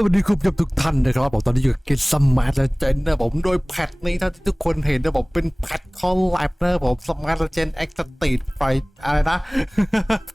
สวัสดีคุณผู้ชมทุกท่านนะครับผมตอนนี้อยู่กับเกมสมาร์ทและเจนนะผมโดยแพทนี้ถ้าที่ทุกคนเห็นนะผมเป็นแพทคอลแลบนะผมสมาร์ทและเจนเอ็กซ์ตีดไฟอะไรนะ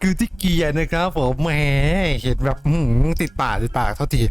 คือที่เกียร์นะครับผมแหมเห็นแบบติดปากติดปากเท่าที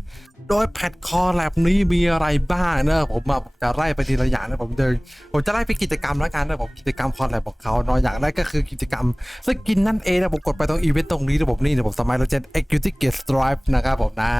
โดยแพทคอแลบนี้มีอะไรบ้างนะผมมาผมจะไล่ไปทีละอย่างนะผมเดินผมจะไล่ไปกิจกรรมแล้วกันนะผมกิจกรรมคอแลบของเขาเนาะอย่างแรกก็คือกิจกรรมสกินนั่นเองนะผมกดไปตรงอีเวนต์ตรงนี้นะผมนี่นะผมสมาร์ทและเอ็กซ์คิวตี้เกตสตรป์นะครับผมนะ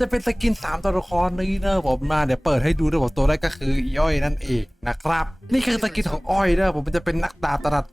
จะเป็นสกิน 3 ตัวละครนี้นะผมมาเดี๋ยวเปิดให้ดูนะผมตัวแรกก็คืออ้อยนั่นเองนะครับ นี่คือสกินของอ้อยนะผมมันจะเป็นนักดาบตลาด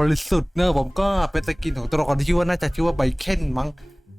บริสุทธิ์เนอะผมก็เป็นสกินของตัวละครที่ชื่อว่าน่าจะชื่อว่าไบเคนมั้ง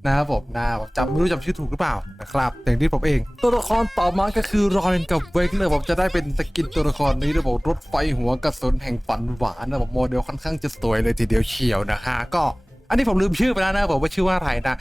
นะครับผมนะผมจำไม่รู้จำชื่อถูกหรือเปล่านะครับอย่างที่ผมเอง ตัวละครต่อมาก็คือรอนกับเวกเนอะผมจะได้เป็นสกินตัวละครนี้นะผมรถไฟหัวกระสุนแห่งฝันหวานนะผมโมเดลค่อนข้างจะสวยเลยทีเดียวเฉียวนะฮะก็อันนี้ผมลืมชื่อไปแล้วนะผมว่าชื่อว่าอะไรนะ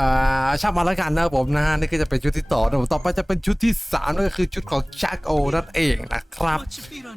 อ่าช่างมาแล้วกันนะผมนะนี่ก็จะเป็นชุดที่ต่อนะผมต่อไปจะเป็นชุดที่สามนั่นก็คือชุดของแจ็คโอนั่นเองนะครับ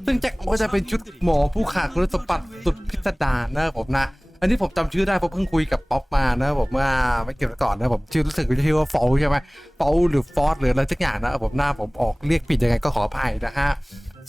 ซึ่งแจ็คโอก็จะเป็นชุดหมอผู้ขาดคุณสมบัติสุดพิสดารนะผมนะ อันนี้ผมจำชื่อได้เพราะเพิ่งคุยกับป๊อปมานะผมเมื่อไม่เกี่ยวก่อนนะผมชื่อรู้สึกว่าชื่อว่าฟอลใช่ไหมฟอลหรือฟอสหรืออะไรสักอย่างนะผมหน้าผมออกเรียกผิดยังไงก็ขออภัยนะฮะ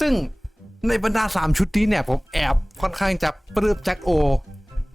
ซึ่งในบรรดา 3 ชุดนี้เนี่ยผมแอบค่อนข้างจะปลื้มแจ็คโอ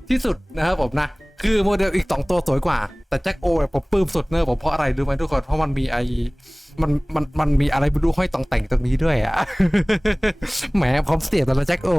ที่สุดนะครับผมนะคือโมเดลอีก 2 ตัวสวยกว่า แต่แจ็คโอเนี่ยผมปลื้มสุดเนอะผมเพราะอะไรรู้ไหมทุกคนเพราะมันมีไอ มันมันมันมีอะไรไม่รู้ห้อยตองแต่งตรงนี้ด้วยอะ แหมพร้อมเสียบแต่ละแจ็คโอ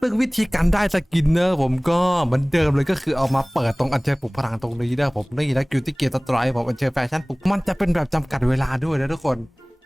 ซึ่งวิธีการได้สกินเนอร์ผมก็เหมือนเดิมเลยก็คือเอามาเปิดตรงอัญเชิญปลุกพลังตรงนี้นะผมนี่นะกิวตี้เกียร์สไตรผมอัญเชิญแฟชั่นปลุกมันจะเป็นแบบจำกัดเวลาด้วยนะทุกคน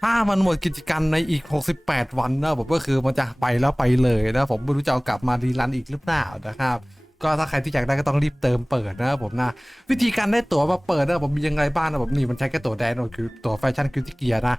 ถ้ามันหมดกิจกรรมในอีก 68 วันนะผมก็คือมันจะไปแล้วไปเลยนะผมไม่รู้จะเอากลับมารีรันอีกหรือเปล่านะครับ ก็ถ้าใครที่อยากได้ก็ต้องรีบเติมเปิดนะครับผมนะวิธีการได้ตั๋วมาเปิดนะผมมียังไงบ้างนะผมนี่มันใช้แค่ตั๋วแดนคือตั๋วแฟชั่นคิวติเกียร์นะ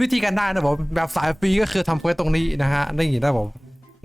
วิธีการได้นะผมแบบสายฟรีก็คือทำเควสตรงนี้นะฮะนี่นะผม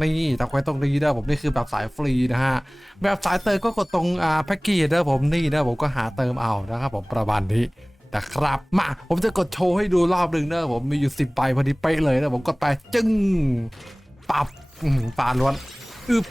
นี่ทำเควสตรงนี้นะผมนี่คือแบบสายฟรีนะฮะแบบสายเติมก็กดตรงอ่าแพ็กเกจนะผมนี่นะผมก็หาเติมเอานะครับผมประมาณนี้นะครับมาผมจะกดโชว์ให้ดูรอบหนึ่งนะผมมีอยู่สิบใบพอดีเป๊ะเลยนะผมกดไปจึ้งปับปลาล้วนอึบ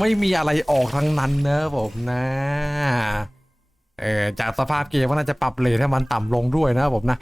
ไม่มีอะไรออกทั้งนั้นนะผมนะ เออจากสภาพเกมว่าน่าจะปรับเลทให้มันต่ำลงด้วยนะผมนะ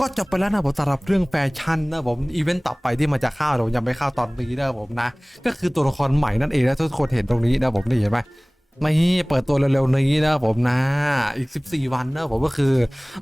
ก็จบไปแล้วนะผมสำหรับเรื่องแฟชั่นนะผมอีเวนต์ต่อไปที่มันจะเข้าเรายังไม่เข้าตอนนี้นะผมนะ ก็คือตัวละครใหม่นั่นเองนะทุกคนเห็นตรงนี้นะผมนี่เห็นไหม นี่เปิดตัวเร็วๆนี้นะผมนะ อีก 14 วันนะผมก็คือ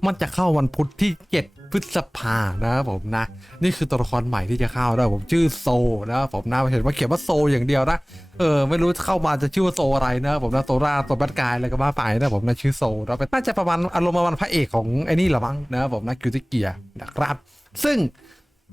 มันจะเข้าวันพุธที่ 7 พฤษภานะผมนะ นี่คือตัวละครใหม่ที่จะเข้านะผมชื่อโซนะผมนะเห็นว่าเขียนว่าโซอย่างเดียวนะเออไม่รู้เข้ามาจะชื่อว่าโซอะไรนะผมนะโซราโซแบทกายอะไรก็ว่าไปนะผมนะชื่อโซนะเป็นน่าจะประมาณอารมณ์ประมาณพระเอกของไอ้นี่หรอมั้งนะผมนะคิวติเกียนะครับ ซึ่ง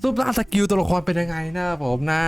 รูปร่างสกิลตัวละครเป็นยังไงนะผมนะ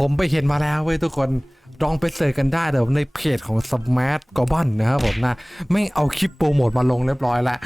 ผมไปเห็นมาแล้วเว้ยทุกคน ลองไปเสิร์ชกันได้เดี๋ยวในเพจของ Smash g o b a n นะครับผมนะ ไม่เอาคลิปโปรโมทมาลงเรียบร้อยแล้ว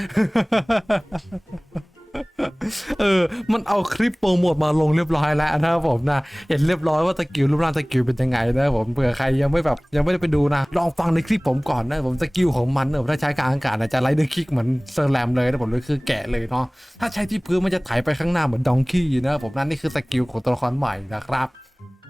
เออ มันเอาคลิปโปรโมทมาลงเรียบร้อยแล้วนะครับผมนะ เห็นเรียบร้อยว่าสกิลรูปร่างสกิลเป็นยังไงนะครับผมเผื่อใครยังไม่แบบยังไม่ได้ไปดูนะ ลองฟังในคลิปผมก่อนนะผมสกิลของมันเนอะถ้าใช้กลางอากาศจะไล่ด้วยคลิกเหมือนเซอร์แรมเลยนะผมเลยคือแกะเลยเนาะ ถ้าใช้ที่พื้นมันจะไถไปข้างหน้าเหมือนดองกี้นะครับผมนั่นนี่คือสกิลของตัวละครใหม่นะครับ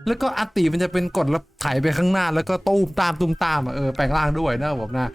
แล้วก็อัตติมันจะเป็นกดแล้วไถไปข้างหน้า แล้วก็ตู้มตามตุ้มตามเออแปลงร่างด้วยนะผมนะ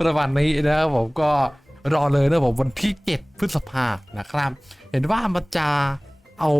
ประมาณนี้นะครับผมก็รอเลยนะผมวันที่ 7 พฤษภานะครับ เห็นว่ามันจะเอา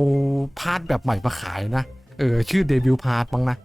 พาร์ทแบบใหม่มาขายนะ เออ ชื่อเดบิวต์พาร์ทมั้งนะ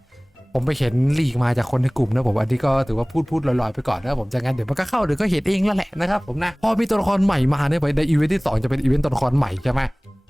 ผมไปเห็นลีกมาจากคนในกลุ่มนะผมอันนี้ก็ถือว่าพูดพูดลอยๆไปก่อนนะผมจากงั้นเดี๋ยวมันก็เข้าเดี๋ยวก็เห็นเองแล้วแหละนะครับผมนะ พอมีตัวละครใหม่มาเนี่ยไปในอีเวนต์ที่ 2 จะเป็นอีเวนต์ตัวละครใหม่ใช่ไหม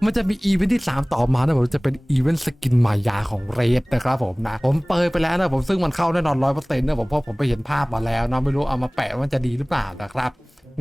มันจะมีอีเวนต์ที่ 3 ต่อมานะผมจะเป็นอีเวนต์สกินมายาของเรดนะครับผมนะ ผมเปิดไปแล้วนะผมซึ่งมันเข้าแน่นอนร้อยเปอร์เซ็นต์นะผมเพราะผมไปเห็นภาพมาแล้วนะไม่รู้เอามาแปะว่ามันจะดีหรือเปล่านะครับ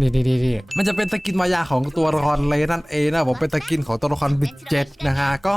นี่นี่นี่นี่มันจะเป็นสกินมายาของตัวละครเลนั่นเองนะผมเป็นสกินของตัวละครบิดเจ็ตนะฮะก็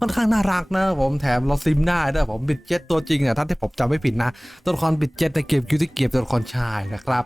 ค่อนข้างน่ารักนะผมแถมเราซิมได้ด้วยผมบิดเจ็ตตัวจริงเนี่ยท่านที่ผมจำไม่ผิดนะตัวละครบิดเจ็ตในเกมคิวที่เกมตัวละครชายนะครับ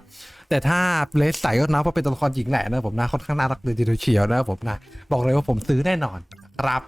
แต่ถ้าเลสใส่ก็นับว่าเป็นตัวละครหญิงแหละนะผมนะค่อนข้างน่ารักเลยทีเดียวเชียวนะผมนะบอกเลยว่าผมซื้อแน่นอนครับ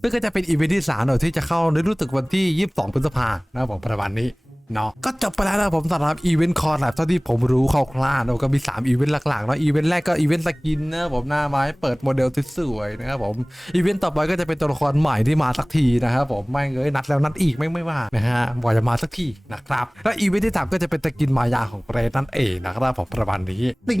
ซึ่งก็จะเป็นอีเวนต์ที่สามเนอยที่จะเข้าในรู้สึกวันที่ 22พฤษภาคมนะผมประมาณนี้ เนาะก็จบไปแล้วนะผมสำหรับอีเวนต์คอร์แลบเท่าที่ผมรู้คร่าวๆนะก็มี 3 อีเวนต์หลักๆเนาะอีเวนต์แรกก็อีเวนต์สกินนะผมหน้าไม้เปิดโมเดลสวยๆนะครับผมอีเวนต์ต่อไปก็จะเป็นตัวละครใหม่ที่มาสักทีนะครับผมไม่เอ้ยนัดแล้วนัดอีกไม่ไม่ว่านะฮะบอกจะมาสักทีนะครับและอีเวนต์ที่สามก็จะเป็นสกินมายาของเกรดนั่นเองนะครับผมประมาณนี้สิ่ง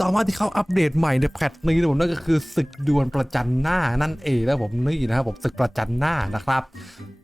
ต่อมาที่เขาอัปเดตใหม่ในแพทนี้นะผมนั่นก็คือศึกดวลประจันหน้านั่นเองนะผมนี่นะครับผมศึกประจันหน้านะครับ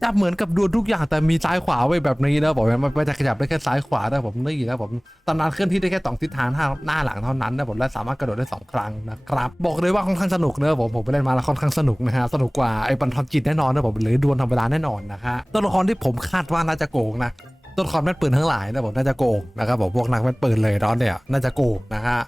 จะเหมือนกับดวลทุกอย่างแต่มีซ้ายขวาไว้แบบนี้นะผมมันไม่จะยับได้แค่ซ้ายขวานะผมนี่นะผมตำนานเคลื่อนที่ได้แค่สองทิศทางหน้าหลังเท่านั้นนะผมและสามารถกระโดดได้สองครั้งนะครับบอกเลยว่าค่อนข้างสนุกนะผมผมไปเล่นมาแล้วค่อนข้างสนุกนะฮะสนุกกว่าไอ้บันทอนจิตแน่นอนนะผมหรือดวลธรรมดาแน่นอนนะฮะตัวละครที่ผมคาดว่าน่าจะโกงนะตัวละครแม่นปืนทั้งหลายนะผมน่าจะโกงนะครับผมพวกนักแม่นปืนเลยเนาะเนี่ยน่าจะโกงนะฮะ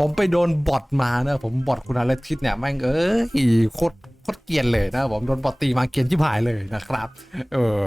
ผมไปโดนบอทมานะผมบอทคุณอาเลทิสเนี่ยแม่งเอ้ยโคตร โคตรเกียนเลยนะผมโดนบอตีมาเกียนชิบหายเลยนะครับ เออ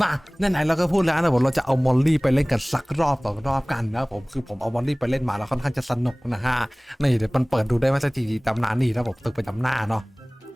มาไหนๆเราก็พูดแล้วนะผมเราจะเอามอลลี่ไปเล่นกันสักรอบสองรอบกันนะผมคือผมเอามอลลี่ไปเล่นมาแล้วค่อนข้างจะสนุกนะฮะนี่เดี๋ยวมันเปิดดูได้ว่าสถิติตำนานนี่นะผมตึกไปตำหน้าเนาะ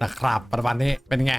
นะครับประมาณนี้เป็นไง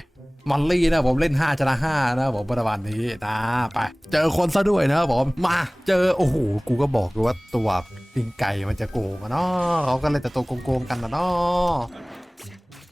มอลลี่นะผมเล่น 5ชนะ5นะผมประมาณนี้นะไป เจอคนซะด้วยนะผมมาเจอโอ้โหกูก็บอกอยู่ว่าตัวปิงไก่มันจะโกงอะเนาะเขาก็เลยแต่ตัวโกงๆกันนะเนาะ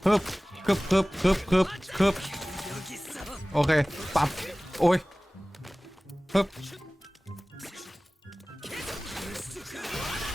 ฮึบ ฮึบฮึบฮึบฮึบฮึบโอเคปับโอ้ยปึ๊บ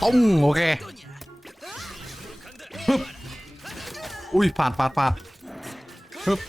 ต้มโอเคปึ๊บอุ้ยผ่านผ่านผ่านปึ๊บ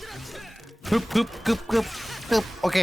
ปึ๊บปึ๊บกึบกึบกึบโอเค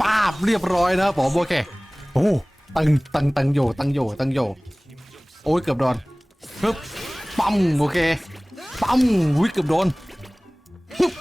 ป้าบเรียบร้อยนะผมโอเคโอ้ตังตังตังโยตังโยตังโยโอ้ยเกือบโดนปึ๊บปั๊มโอเค ปั๊มอุ้ยเกือบโดนปึ๊บ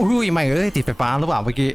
อุ้ยไม่เอ้ยติดไฟฟ้าหรือเปล่าเมื่อกี้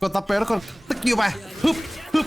กดสเปรแล้วกดตะกิ้วไปฮึบฮึบ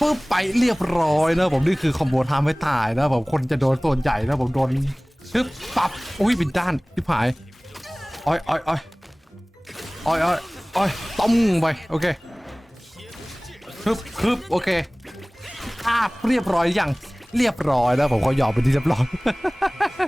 ปึ๊บไปเรียบร้อยนะผมนี่คือคอมโบทำให้ตายนะผมคนจะโดนส่วนใหญ่นะผมโดนฮึบปับอุ้ยบินด้านที่ผายอ้อยอ้อยอ้อยอ้อยอ้อยอ้อยต้มไปโอเคฮึบฮึบโอเคอาบเรียบร้อยยัง เรียบร้อยนะผมขอยอมไปที่เรียบร้อย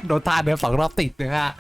โดนท่าเดิมสองรอบติดนะฮะ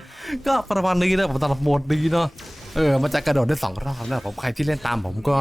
ก็ประมาณนี้นะผมสำหรับโหมดนี้เนาะเออมันจะกระโดดได้สองรอบนะผมใครที่เล่นตามผมก็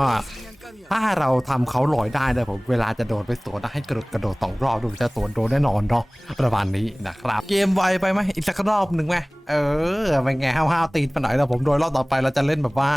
ถ้าเราทำเขาลอยได้นะผมเวลาจะโดดไปสวนนะให้กระโดดกระโดดสองรอบดูจะสวนโดนแน่นอนเนาะประมาณนี้นะครับ เกมไวไปไหมอีกสักรอบหนึ่งไหมเออเป็นไงห้าวห้าวๆตีนไปหน่อยนะผมโดยรอบต่อไปเราจะเล่นแบบว่า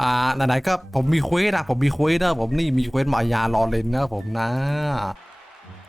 อ่าไหนๆก็ผมมีเควสนะผมมีเควสนะผมนี่มีเควสมายารอเลนนะผมนะ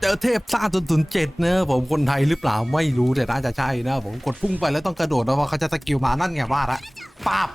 เจอเทพซ่าจนถึงเจ็ดเนะผมคนไทยหรือเปล่าไม่รู้แต่น่าจะใช่นะผมกดพุ่งไปแล้วต้องกระโดดนะเพราะเขาจะสกิลมานั่นไงว่าละป้าบ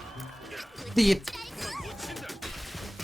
ตีด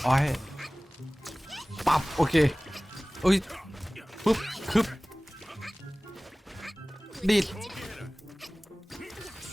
อ้อยปับโอเคอุ้ยปึ๊บคึบดีด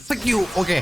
สกิลโอเค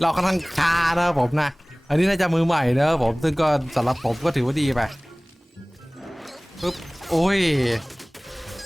เรากำลังชานะผมนะ อันนี้น่าจะมือใหม่นะผมซึ่งก็สำหรับผมก็ถือว่าดีไป ปึ๊บโอ้ย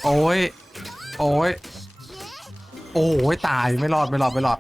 โอ้ย โอ้ย โอ้ยตายไม่รอดไม่รอดไม่รอด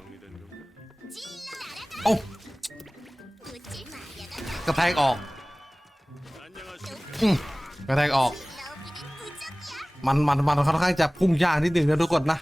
โอ้กระแทกออกกระแทกออก มันมันมันค่อนข้างจะพุ่งยากนิดนึงนะทุกคนนะ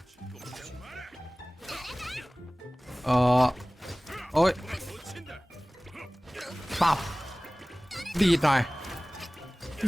เออโอ้ยปรับดีดหน่อย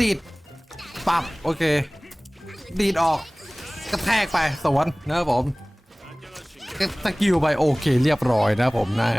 ดีด ปับโอเค ดีดออก กระแทกไปสวนนะครับผมกระสกิลไปโอเคเรียบร้อยนะผมนะ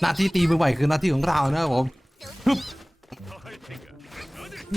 หน้าที่ตีมือใหม่คือหน้าที่ของเรานะครับผม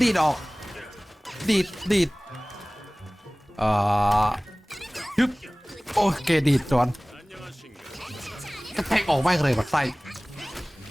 ดีดออก ดีดดีดเอ่อฮึบโอเคดีดสวนกระแทกออกแม่งเลยบัดไส้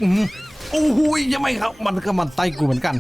อืมโอ้โหยยังไม่ครับ มันก็มันไส้กูเหมือนกัน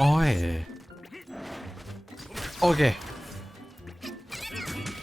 โอ้ยโอเค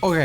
โอเค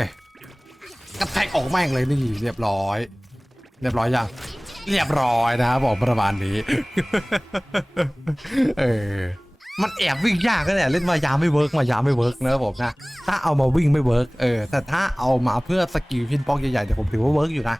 กระแทกออกแม่งเลยนี่เรียบร้อย เรียบร้อยยังเรียบร้อยนะครับบอกประมาณนี้ เออ มันแอบวิ่งยากก็เนี่ยเล่นมายาไม่เวิร์กมายาไม่เวิร์กนะผมนะ ถ้าเอามาวิ่งไม่เวิร์กเออ แต่ถ้าเอามาเพื่อสกิลพินบล็อกใหญ่ๆเดี๋ยวผมถือว่าเวิร์กอยู่นะ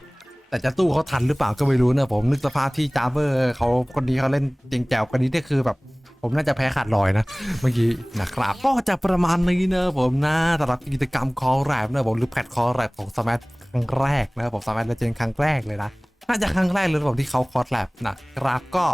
แต่จะตู้เขาทันหรือเปล่าก็ไม่รู้นะผมนึกสภาพที่จาเบอร์เขาคนนี้เขาเล่นจริงแจวคนนี้นี่คือแบบ ผมน่าจะแพ้ขาดลอยนะ เมื่อกี้นะครับก็จะประมาณนี้นะผมนะสำหรับกิจกรรมคอแรปนะผมหรือแพทคอแรปของสมัรั้งแรกนะครับผมสมัยเลเจนครั้งแรกเลยนะน่าจะครั้งแรกเลยนะผมที่เขาคอร์สแลบนะครับก็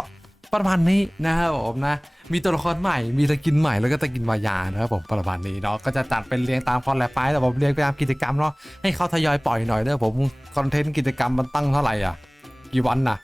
ประมาณนี้นะครับผมนะ มีตัวละครใหม่ มีสกินใหม่แล้วก็สกินวายานะครับผมประมาณนี้เนาะก็จะจัดเป็นเรียงตามคอนแลบไปแต่ผมเรียงตามกิจกรรมเนาะให้เขาทยอยปล่อยหน่อยเด้อผมคอนเทนต์กิจกรรมมันตั้งเท่าไหร่อะ กี่วันน่ะ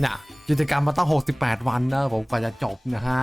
เนี่ยกิจกรรมมันตั้ง 68 วันนะผมกว่าจะจบนะฮะ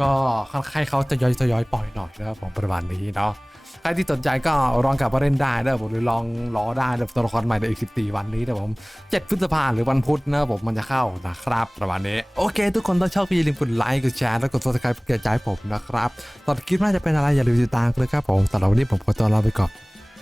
ก็ให้เขาทยอยทยอยปล่อยหน่อยนะครับผมประมาณนี้เนาะใครที่สนใจก็ลองกลับมาเล่นได้นะผมหรือลองล้อได้นะตัวละครใหม่ในอีก 14 วันนี้นะผม 7 พฤษภาหรือวันพุธนะผมมันจะเข้านะครับประมาณนี้ โอเค ทุกคนถ้าชอบก็อย่าลืมกดไลค์กดแชร์และกด subscribe เพื่อใจผมนะครับตอนคลิปน่าจะเป็นอะไรอย่าลืมติดตามเลยครับผมแต่เราวันนี้ผมขอตัวลาไปก่อน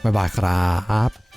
บ๊ายบายครับ